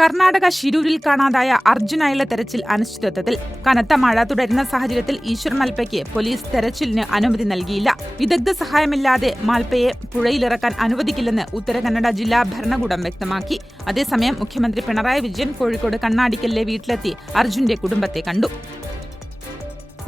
കർണാടക ഷിരൂരിൽ കാണാതായ അർജുനായുള്ള തെരച്ചിൽ അനിശ്ചിതത്വത്തിൽ. കനത്ത മഴ തുടരുന്ന സാഹചര്യത്തിൽ ഈശ്വർ മൽപ്പയ്ക്ക് പോലീസ് തെരച്ചിലിന് അനുമതി നൽകിയില്ല. വിദഗ്ധ സഹായമില്ലാതെ മാൽപ്പയെ പുഴയിലിറക്കാൻ അനുവദിക്കില്ലെന്ന് ഉത്തരകന്നഡ ജില്ലാ ഭരണകൂടം വ്യക്തമാക്കി. അതേസമയം മുഖ്യമന്ത്രി പിണറായി വിജയൻ കോഴിക്കോട് കണ്ണാടിക്കലിലെ വീട്ടിലെത്തി അർജുന്റെ കുടുംബത്തെ കണ്ടു.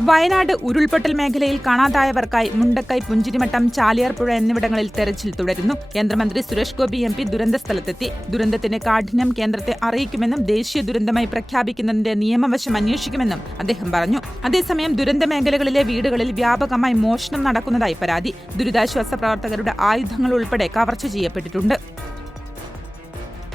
വയനാട് ഉരുൾപൊട്ടൽ മേഖലയിൽ കാണാതായവർക്കായി മുണ്ടക്കൈ പുഞ്ചിരിമട്ടം ചാലിയാർപ്പുഴ എന്നിവിടങ്ങളിൽ തെരച്ചിൽ തുടരുന്നു. കേന്ദ്രമന്ത്രി സുരേഷ് ഗോപി എം പി ദുരന്ത സ്ഥലത്തെത്തി. ദുരന്തത്തിന്റെ കാഠിന്യം കേന്ദ്രത്തെ അറിയിക്കുമെന്നും ദേശീയ ദുരന്തമായി പ്രഖ്യാപിക്കുന്നതിന്റെ നിയമവശം അന്വേഷിക്കുമെന്നും അദ്ദേഹം പറഞ്ഞു. അതേസമയം ദുരന്ത മേഖലകളിലെ വീടുകളിൽ വ്യാപകമായി മോഷണം നടക്കുന്നതായി പരാതി. ദുരിതാശ്വാസ പ്രവർത്തകരുടെ ആയുധങ്ങൾ ഉൾപ്പെടെ കവർച്ച ചെയ്യപ്പെട്ടിട്ടുണ്ട്.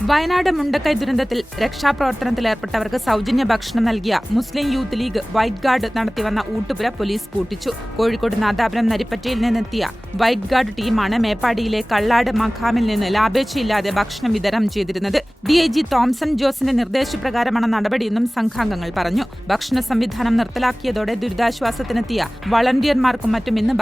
വയനാട് മുണ്ടക്കൈ ദുരന്തത്തിൽ രക്ഷാപ്രവർത്തനത്തിലേർപ്പെട്ടവർക്ക് സൗജന്യ ഭക്ഷണം നൽകിയ Muslim Youth League White Guard നടത്തിവന്ന ഊട്ടുപുര പോലീസ് പൂട്ടിച്ചു കോഴിക്കോട് നാദാപുരം നരിപ്പറ്റയിൽ നിന്നെത്തിയ വൈറ്റ് ഗാർഡ് ടീമാണ് മേപ്പാടിയിലെ കള്ളാട് മഖാമിൽ നിന്ന് ലാഭേച്ഛയില്ലാതെ ഭക്ഷണം വിതരണം ചെയ്തിരുന്നത്. ഡിഐജി തോംസൺ ജോസിന്റെ നിർദ്ദേശപ്രകാരമാണ് നടപടിയെന്നും സംഘാംഗങ്ങൾ പറഞ്ഞു. ഭക്ഷണ സംവിധാനം നിർത്തലാക്കിയതോടെ ദുരിതാശ്വാസത്തിനെത്തിയ വളണ്ടിയർമാർക്കും മറ്റും ഇന്ന്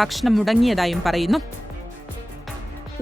ഭക്ഷണം മുടങ്ങിയതായും പറയുന്നു.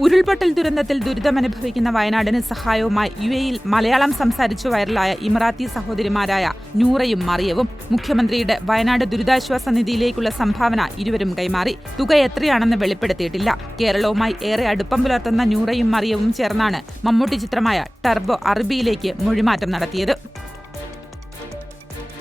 ഉരുൾപൊട്ടൽ ദുരന്തത്തിൽ ദുരിതമനുഭവിക്കുന്ന വയനാടിന് സഹായവുമായി യു എയിൽ മലയാളം സംസാരിച്ചു വൈറലായ ഇമറാത്തി സഹോദരിമാരായ നൂറയും മറിയവും മുഖ്യമന്ത്രിയുടെ വയനാട് ദുരിതാശ്വാസ നിധിയിലേക്കുള്ള സംഭാവന ഇരുവരും കൈമാറി. തുക എത്രയാണെന്ന് വെളിപ്പെടുത്തിയിട്ടില്ല. കേരളവുമായി ഏറെ അടുപ്പം പുലർത്തുന്ന നൂറയും മറിയവും ചേർന്നാണ് മമ്മൂട്ടി ചിത്രമായ ടർബോ അറബിയിലേക്ക് മൊഴിമാറ്റം നടത്തിയത്.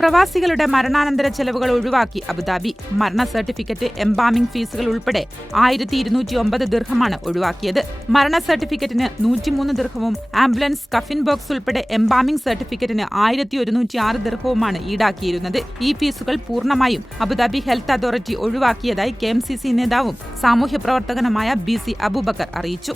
പ്രവാസികളുടെ മരണാനന്തര ചെലവുകൾ ഒഴിവാക്കി അബുദാബി. മരണ സർട്ടിഫിക്കറ്റ് എംബാമിംഗ് ഫീസുകൾ ഉൾപ്പെടെ ആയിരത്തി ഇരുന്നൂറ്റി ഒമ്പത് ദീർഘമാണ് ഒഴിവാക്കിയത്. മരണ സർട്ടിഫിക്കറ്റിന് നൂറ്റിമൂന്ന് ദീർഘവും ആംബുലൻസ് കഫിൻ ബോക്സ് ഉൾപ്പെടെ എംബാമിംഗ് സർട്ടിഫിക്കറ്റിന് ആയിരത്തി ഒരുന്നൂറ്റി ആറ് ദീർഘവുമാണ് ഈടാക്കിയിരുന്നത്. ഈ ഫീസുകൾ പൂർണമായും അബുദാബി ഹെൽത്ത് അതോറിറ്റി ഒഴിവാക്കിയതായി കെ നേതാവും സാമൂഹ്യ പ്രവർത്തകനുമായ ബി സി അബൂബക്കർ അറിയിച്ചു.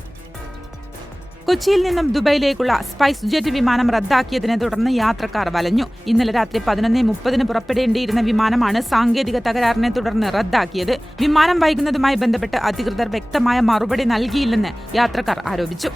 കൊച്ചിയിൽ നിന്നും ദുബൈയിലേക്കുള്ള സ്പൈസ് ജെറ്റ് വിമാനം റദ്ദാക്കിയതിനെ തുടർന്ന് യാത്രക്കാർ വലഞ്ഞു. ഇന്നലെ രാത്രി പതിനൊന്ന് മുപ്പതിന് പുറപ്പെടേണ്ടിയിരുന്ന വിമാനമാണ് സാങ്കേതിക തകരാറിനെ തുടർന്ന് റദ്ദാക്കിയത്. വിമാനം വൈകുന്നതുമായി ബന്ധപ്പെട്ട് അധികൃതർ വ്യക്തമായ മറുപടി നൽകിയില്ലെന്ന് യാത്രക്കാർ ആരോപിച്ചു.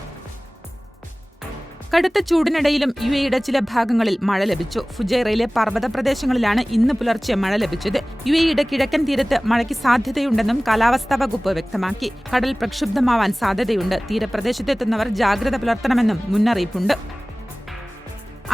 കടുത്ത ചൂടിനിടയിലും യു എയുടെ ചില ഭാഗങ്ങളിൽ മഴ ലഭിച്ചു. ഫുജൈറയിലെ പർവത പ്രദേശങ്ങളിലാണ് ഇന്ന് പുലർച്ചെ മഴ ലഭിച്ചത്. യു എയുടെ കിഴക്കൻ തീരത്ത് മഴയ്ക്ക് സാധ്യതയുണ്ടെന്നും കാലാവസ്ഥാ വകുപ്പ് വ്യക്തമാക്കി. കടൽ പ്രക്ഷുബ്ധമാവാൻ സാധ്യതയുണ്ട്. തീരപ്രദേശത്തെത്തുന്നവർ ജാഗ്രത പുലർത്തണമെന്നും മുന്നറിയിപ്പുണ്ട്.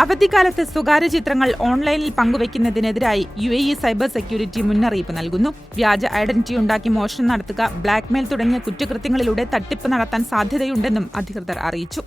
അവധിക്കാലത്ത് സ്വകാര്യ ചിത്രങ്ങൾ ഓൺലൈനിൽ പങ്കുവയ്ക്കുന്നതിനെതിരായി U A E cyber security മുന്നറിയിപ്പ് നൽകുന്നു. വ്യാജ ഐഡന്റിറ്റി ഉണ്ടാക്കി മോഷണം നടത്തുക ബ്ലാക്ക്മെയിൽ തുടങ്ങിയ കുറ്റകൃത്യങ്ങളിലൂടെ തട്ടിപ്പ് നടത്താൻ സാധ്യതയുണ്ടെന്നും അധികൃതർ അറിയിച്ചു.